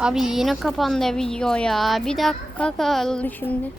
Abi yine kapandı video ya. Bir dakika kaldı şimdi.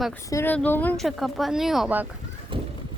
Bak süre dolunca kapanıyor bak.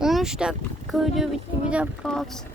13 dakika video bitti. Bir dakika alsın.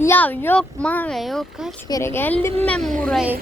Ya yok mavi yok. Kaç kere geldim ben buraya.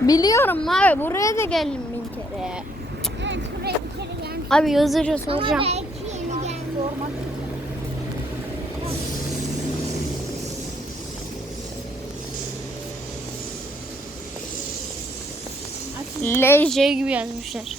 Biliyorum mavi. Buraya da geldim bir kere. Evet buraya bir kere gelmiş. Abi hızlıca Ama soracağım. belki yeni gelmiş. LJ gibi yazmışlar.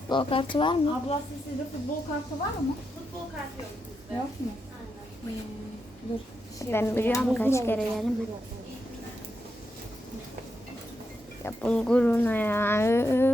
Futbol kartı var mı? Abla sizde futbol kartı var mı? Futbol kartı yok bizde. Yok mu? Dur. Ben biliyorum kaç kere geldim. Ya bulguruna ya.